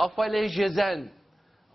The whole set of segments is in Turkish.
afalejezen,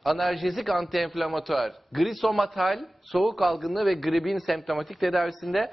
analjezik antienflamatuar, grisomatal, soğuk algınlığı ve gripin semptomatik tedavisinde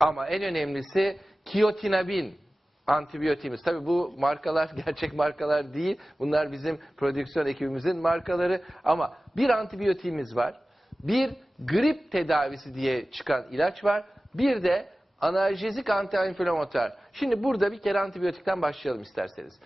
ama en önemlisi kiyotinabin antibiyotimiz. Tabii bu markalar gerçek markalar değil. Bunlar bizim prodüksiyon ekibimizin markaları ama bir antibiyotiğimiz var. Bir grip tedavisi diye çıkan ilaç var. Bir de analjezik antiinflamatuar. Şimdi burada bir kere antibiyotikten başlayalım isterseniz.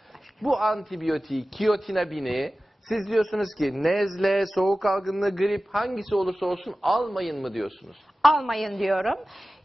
Bu antibiyotiği kiyotinabini siz diyorsunuz ki nezle, soğuk algınlığı, grip hangisi olursa olsun almayın mı diyorsunuz? almayın diyorum.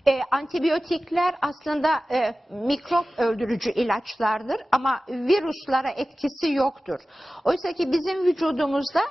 E, antibiyotikler aslında e, mikrop öldürücü ilaçlardır ama virüslara etkisi yoktur. Oysa ki bizim vücudumuzda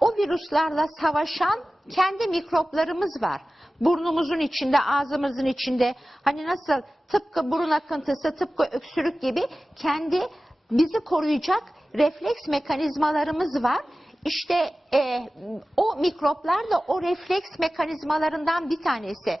o virüslerle savaşan kendi mikroplarımız var. Burnumuzun içinde, ağzımızın içinde hani nasıl tıpkı burun akıntısı, tıpkı öksürük gibi kendi bizi koruyacak refleks mekanizmalarımız var. İşte e, o mikroplar da o refleks mekanizmalarından bir tanesi.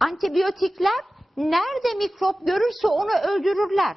Antibiyotikler nerede mikrop görürse onu öldürürler.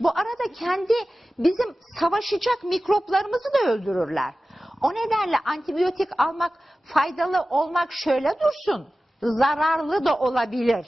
Bu arada kendi bizim savaşacak mikroplarımızı da öldürürler. O nedenle antibiyotik almak faydalı olmak şöyle dursun. Zararlı da olabilir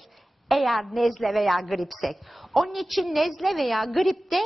eğer nezle veya gripsek. Onun için nezle veya gripte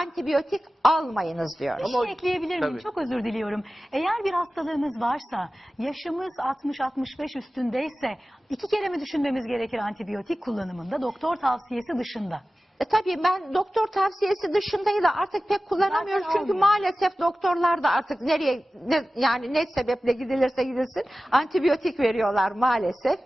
antibiyotik almayınız diyoruz. Ama o- şey ekleyebilir miyim? Tabii. Çok özür diliyorum. Eğer bir hastalığımız varsa, yaşımız 60-65 üstündeyse iki kere mi düşünmemiz gerekir antibiyotik kullanımında doktor tavsiyesi dışında? E, tabii ben doktor tavsiyesi dışındayı da artık pek kullanamıyoruz. Zaten Çünkü almıyor. maalesef doktorlar da artık nereye ne, yani ne sebeple gidilirse gidilsin antibiyotik veriyorlar maalesef.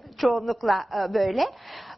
Çoğunlukla e, böyle.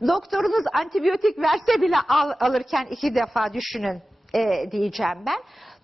Doktorunuz antibiyotik verse bile al, alırken iki defa düşünün e, diyeceğim ben.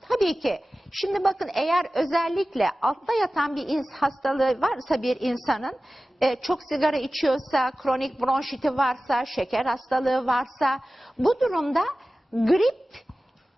Tabii ki şimdi bakın eğer özellikle altta yatan bir ins hastalığı varsa bir insanın e, çok sigara içiyorsa, kronik bronşiti varsa, şeker hastalığı varsa bu durumda grip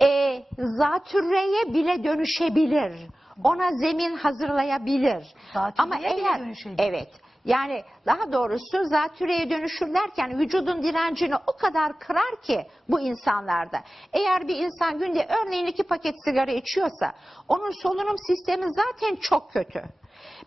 e, zatürreye bile dönüşebilir. Ona zemin hazırlayabilir. Zatürreye bile dönüşebilir. Evet. Yani daha doğrusu zatürreye dönüşür derken vücudun direncini o kadar kırar ki bu insanlarda. Eğer bir insan günde örneğin iki paket sigara içiyorsa onun solunum sistemi zaten çok kötü.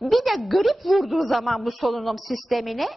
Bir de grip vurduğu zaman bu solunum sistemine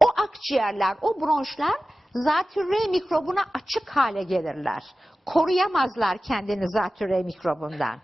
o akciğerler, o bronşlar zatürre mikrobuna açık hale gelirler. Koruyamazlar kendini zatürre mikrobundan.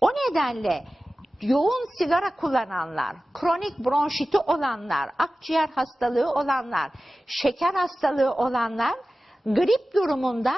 O nedenle yoğun sigara kullananlar, kronik bronşiti olanlar, akciğer hastalığı olanlar, şeker hastalığı olanlar grip durumunda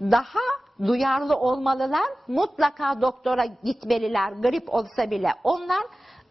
daha duyarlı olmalılar. Mutlaka doktora gitmeliler grip olsa bile. Onlar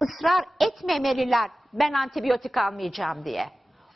ısrar etmemeliler ben antibiyotik almayacağım diye.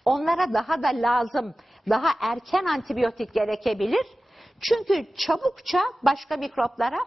Onlara daha da lazım, daha erken antibiyotik gerekebilir. Çünkü çabukça başka mikroplara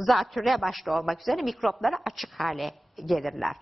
zatürre başta olmak üzere mikroplara açık hale gelirler.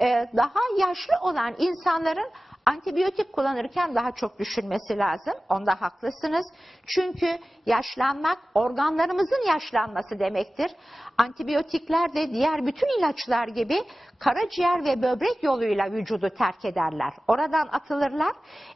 Ee, daha yaşlı olan insanların antibiyotik kullanırken daha çok düşünmesi lazım. Onda haklısınız. Çünkü yaşlanmak organlarımızın yaşlanması demektir. Antibiyotikler de diğer bütün ilaçlar gibi karaciğer ve böbrek yoluyla vücudu terk ederler. Oradan atılırlar.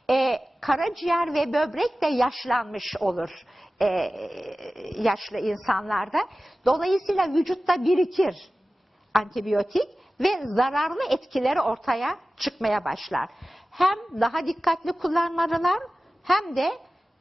Ee, karaciğer ve böbrek de yaşlanmış olur e, yaşlı insanlarda. Dolayısıyla vücutta birikir antibiyotik ve zararlı etkileri ortaya çıkmaya başlar. Hem daha dikkatli kullanmalılar hem de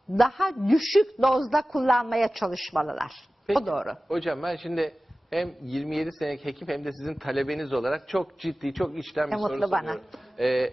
daha düşük dozda kullanmaya çalışmalılar. Peki, O doğru. Hocam ben şimdi hem 27 senelik hekim hem de sizin talebeniz olarak çok ciddi, çok içten bir Ne soru bana. soruyorum. Ee,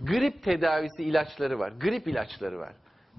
grip tedavisi ilaçları var. Grip ilaçları var.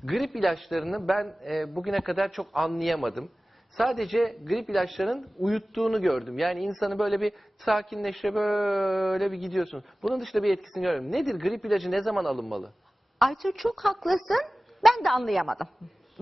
Grip ilaçlarını ben e, bugüne kadar çok anlayamadım. Sadece grip ilaçlarının uyuttuğunu gördüm. Yani insanı böyle bir sakinleştire böyle bir gidiyorsun. Bunun dışında bir etkisini görüyorum. Nedir grip ilacı ne zaman alınmalı? Aytül çok haklısın. Ben de anlayamadım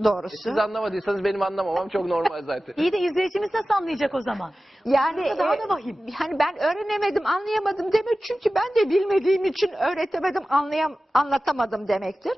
doğrusu. Siz anlamadıysanız benim anlamamam çok normal zaten. İyi de izleyicimiz nasıl anlayacak o zaman? Yani Burada daha e, da vahim. Yani ben öğrenemedim, anlayamadım demek çünkü ben de bilmediğim için öğretemedim, anlayam anlatamadım demektir.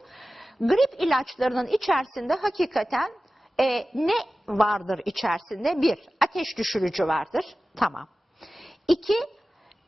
Grip ilaçlarının içerisinde hakikaten e, ne vardır içerisinde? Bir, ateş düşürücü vardır. Tamam. İki,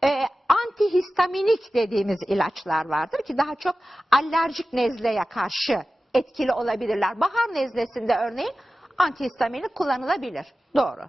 e, antihistaminik dediğimiz ilaçlar vardır ki daha çok alerjik nezleye karşı etkili olabilirler. Bahar nezlesinde örneğin antihistaminik kullanılabilir. Doğru.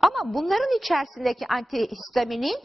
Ama bunların içerisindeki antihistaminin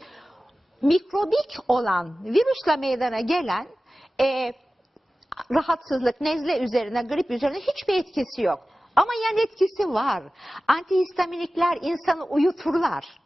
mikrobik olan virüsle meydana gelen e, rahatsızlık, nezle üzerine, grip üzerine hiçbir etkisi yok. Ama yan etkisi var. Antihistaminikler insanı uyuturlar.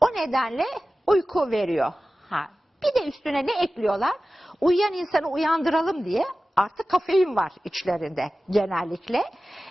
O nedenle uyku veriyor. Ha. Bir de üstüne ne ekliyorlar? Uyuyan insanı uyandıralım diye artık kafein var içlerinde genellikle.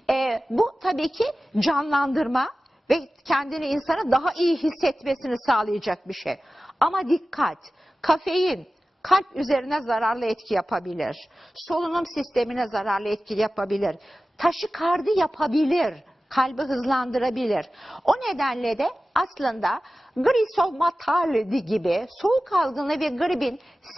Ee, bu tabii ki canlandırma ve kendini insana daha iyi hissetmesini sağlayacak bir şey. Ama dikkat, kafein kalp üzerine zararlı etki yapabilir. Solunum sistemine zararlı etki yapabilir. Taşikardi yapabilir. Kalbi hızlandırabilir. O nedenle de aslında grisomatal gibi soğuk algını ve gripin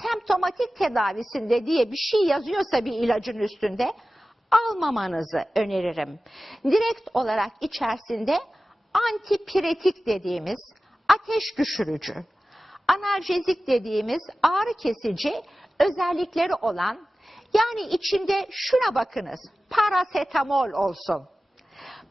semptomatik tedavisinde diye bir şey yazıyorsa bir ilacın üstünde almamanızı öneririm. Direkt olarak içerisinde antipiretik dediğimiz ateş düşürücü, analjezik dediğimiz ağrı kesici özellikleri olan yani içinde şuna bakınız parasetamol olsun.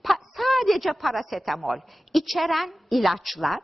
Pa- sadece parasetamol içeren ilaçlar,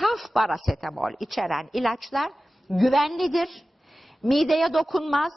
saf parasetamol içeren ilaçlar güvenlidir. Mideye dokunmaz.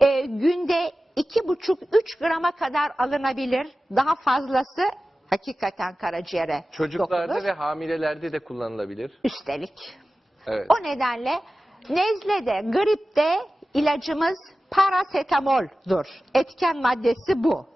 E, günde iki buçuk üç grama kadar alınabilir. Daha fazlası hakikaten karaciğere Çocuklarda dokunur. ve hamilelerde de kullanılabilir. Üstelik. Evet. O nedenle nezlede, gripte ilacımız parasetamoldur. Etken maddesi bu.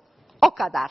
O kadar.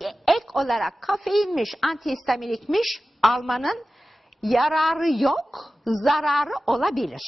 E, Ek olarak kafeinmiş, antihistaminikmiş almanın yararı yok, zararı olabilir.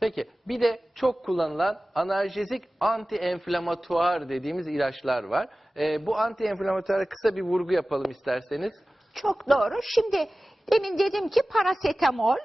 Peki bir de çok kullanılan analjezik anti-enflamatuar dediğimiz ilaçlar var. Ee, bu anti-enflamatuara kısa bir vurgu yapalım isterseniz. Çok doğru. Şimdi demin dedim ki parasetamol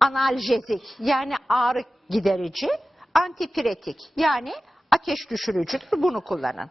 analjezik yani ağrı giderici, antipiretik yani ateş düşürücüdür. Bunu kullanın.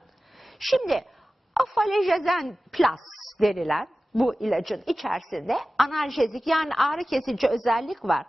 Şimdi afalejezen plus denilen bu ilacın içerisinde analjezik yani ağrı kesici özellik var.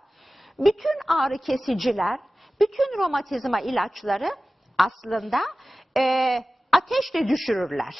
Bütün ağrı kesiciler, bütün romatizma ilaçları aslında eee ateşle düşürürler.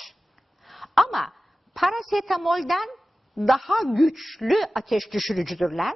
Ama parasetamolden daha güçlü ateş düşürücüdürler.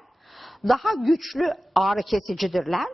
Daha güçlü ağrı kesicidirler.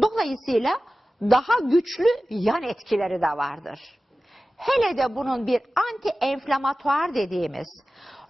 Dolayısıyla daha güçlü yan etkileri de vardır. Hele de bunun bir anti-enflamatuar dediğimiz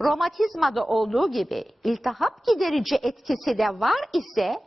romatizmada olduğu gibi iltihap giderici etkisi de var ise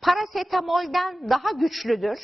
parasetamolden daha güçlüdür.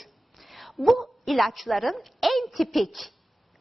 Bu ilaçların en tipik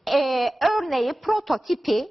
e, örneği, prototipi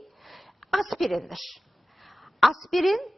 aspirindir. Aspirin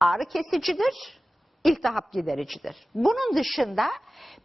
ağrı kesicidir, iltihap gidericidir. Bunun dışında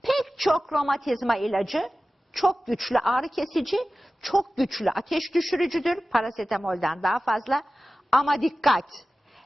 pek çok romatizma ilacı çok güçlü ağrı kesici, çok güçlü ateş düşürücüdür. Parasetamolden daha fazla. Ama dikkat!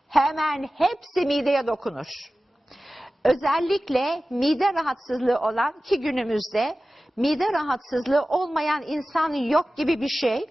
Hemen hepsi mideye dokunur. Özellikle mide rahatsızlığı olan ki günümüzde mide rahatsızlığı olmayan insan yok gibi bir şey.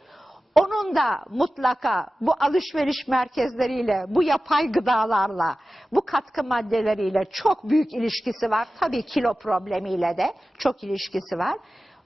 Onun da mutlaka bu alışveriş merkezleriyle, bu yapay gıdalarla, bu katkı maddeleriyle çok büyük ilişkisi var. Tabii kilo problemiyle de çok ilişkisi var.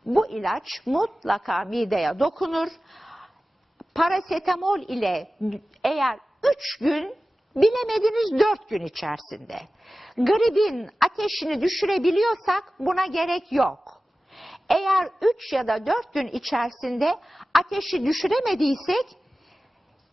Bu ilaç mutlaka mideye dokunur. Parasetamol ile eğer 3 gün bilemediniz 4 gün içerisinde gripin ateşini düşürebiliyorsak buna gerek yok. Eğer 3 ya da 4 gün içerisinde ateşi düşüremediysek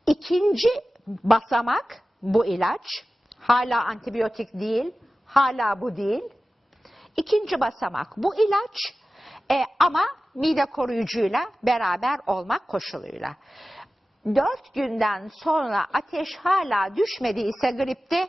ikinci basamak bu ilaç. Hala antibiyotik değil, hala bu değil. İkinci basamak bu ilaç e, ama mide koruyucuyla beraber olmak koşuluyla. 4 günden sonra ateş hala düşmediyse gripte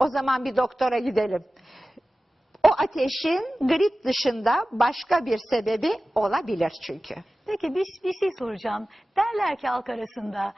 o zaman bir doktora gidelim. O ateşin grip dışında başka bir sebebi olabilir çünkü. Peki bir, bir şey soracağım. Derler ki halk arasında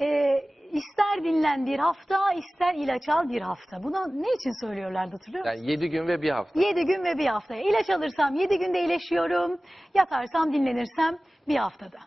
e, ister dinlen bir hafta ister ilaç al bir hafta. Buna ne için söylüyorlardı hatırlıyor musun? Yani 7 gün ve bir hafta. 7 gün ve bir hafta. İlaç alırsam 7 günde iyileşiyorum. Yatarsam dinlenirsem bir haftada.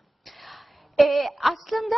Ee, aslında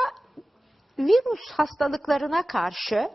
virüs hastalıklarına karşı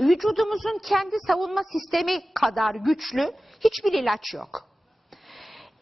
vücudumuzun kendi savunma sistemi kadar güçlü hiçbir ilaç yok.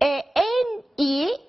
Ee, en iyi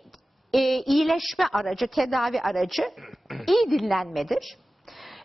e, iyileşme aracı, tedavi aracı iyi dinlenmedir.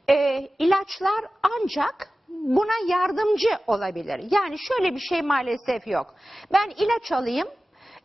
e, ilaçlar ancak buna yardımcı olabilir. Yani şöyle bir şey maalesef yok. Ben ilaç alayım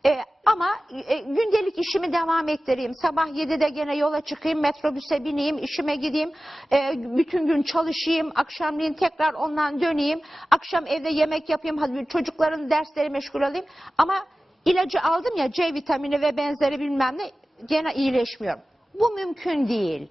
e, ama e, gündelik işimi devam ettireyim. Sabah 7'de gene yola çıkayım, metrobüse bineyim, işime gideyim, e, bütün gün çalışayım, akşamleyin tekrar ondan döneyim, akşam evde yemek yapayım, çocukların dersleri meşgul olayım. Ama ilacı aldım ya C vitamini ve benzeri bilmem ne gene iyileşmiyorum. Bu mümkün değil.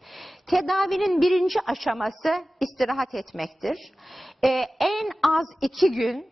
Tedavinin birinci aşaması istirahat etmektir. Ee, en az iki gün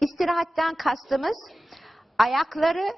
istirahatten kastımız ayakları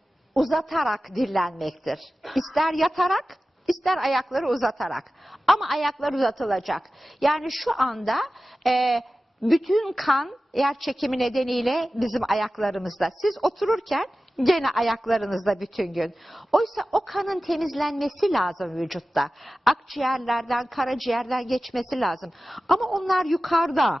uzatarak dinlenmektir. İster yatarak, ister ayakları uzatarak. Ama ayaklar uzatılacak. Yani şu anda e, bütün kan yer çekimi nedeniyle bizim ayaklarımızda. Siz otururken gene ayaklarınızda bütün gün. Oysa o kanın temizlenmesi lazım vücutta. Akciğerlerden, karaciğerden geçmesi lazım. Ama onlar yukarıda.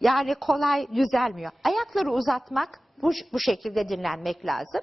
Yani kolay düzelmiyor. Ayakları uzatmak bu, bu şekilde dinlenmek lazım.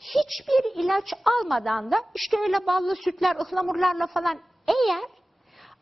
Hiçbir ilaç almadan da işte öyle ballı sütler, ıhlamurlarla falan eğer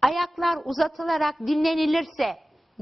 ayaklar uzatılarak dinlenilirse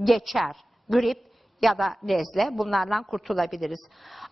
geçer. Grip ya da nezle bunlardan kurtulabiliriz.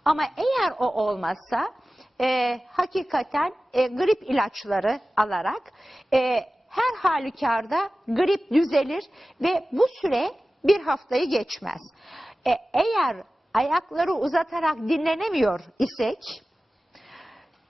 Ama eğer o olmazsa e, hakikaten e, grip ilaçları alarak e, her halükarda grip düzelir ve bu süre bir haftayı geçmez. E, eğer ayakları uzatarak dinlenemiyor isek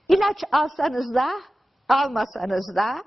İlaç alsanız da almasanız da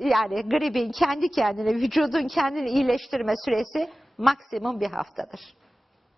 yani gripin kendi kendine vücudun kendini iyileştirme süresi maksimum bir haftadır.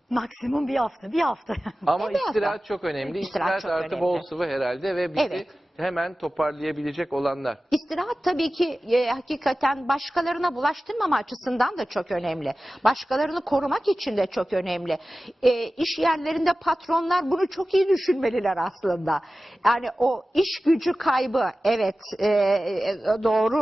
Maksimum bir hafta. Bir hafta. Ama Evet, istirahat hafta. çok önemli. İstirahat İstirahat, çok artı önemli. bol sıvı herhalde ve bizi Evet. Hemen toparlayabilecek olanlar. İstirahat tabii ki e, hakikaten başkalarına bulaştırmama açısından da çok önemli. Başkalarını korumak için de çok önemli. E, iş yerlerinde patronlar bunu çok iyi düşünmeliler aslında. Yani o iş gücü kaybı evet e, e, doğru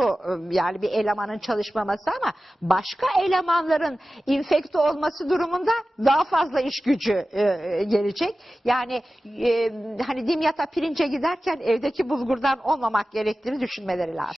e, yani bir elemanın çalışmaması ama başka elemanların infekte olması durumunda daha fazla iş gücü e, gelecek. Yani e, hani dimyata pirince giderken evdeki bulgurdan olmamak gerektiğini düşünmeleri lazım.